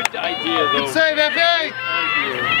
Good idea, though. Good save, Effie!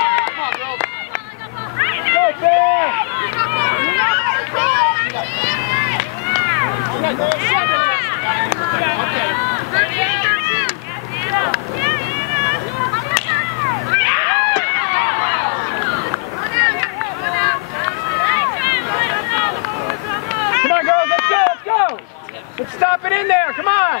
Stop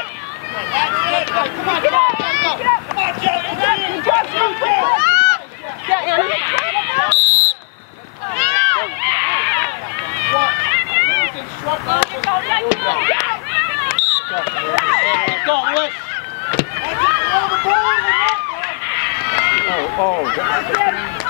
it in there, come on! Come on, come on, come on, Yeah, Anna. Go, Lewis. Oh, oh.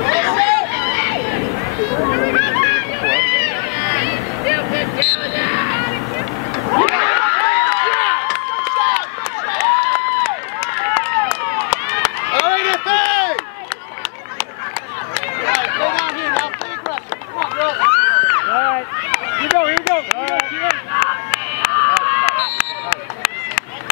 没有。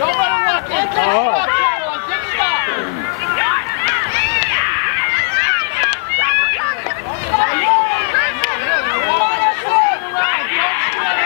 Don't let him walk in. Good stop, Caroline. Good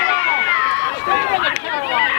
stop. Stay with it, Caroline.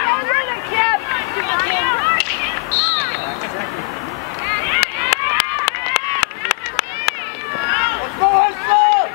Let's go, Hudson!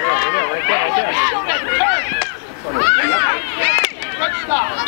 Right there, right there. Shoot it, turn. Good stop. All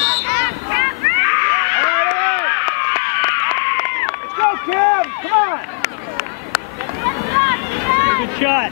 right, all right. Let's go, Kim. Come on. Good shot.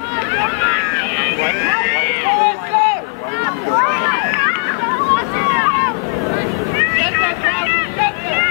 Get that crowd, get there.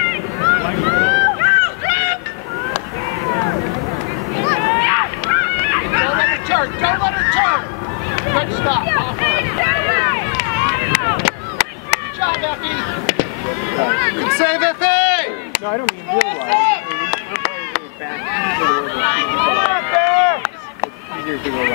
Don't let her turn. Don't let her turn. Good stop. Good job, Effie. Good save, Effie. No, I don't mean real wide. Easier to go left.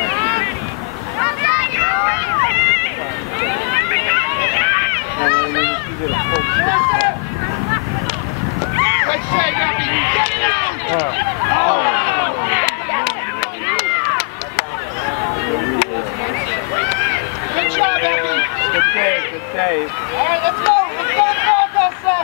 No, I mean, it's easier to focus. Good save, Effie. Get it out. Good job, Effie. Good save, good save. All right. Let's go, let's go, let's go.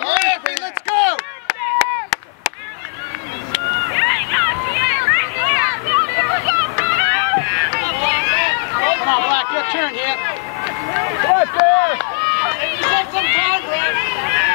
All right, Effie, let's go. Come on, Black, your turn here. Come on, Bear. You got some time, Brad.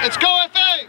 Let's go, Effie.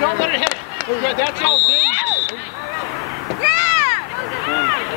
Don't let it hit it. That's all dangerous.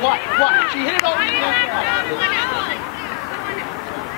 What? What? She hit it over the net.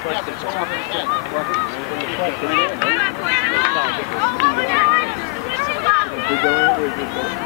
Yeah, but it's over the net.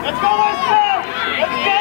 Let's go, let's go!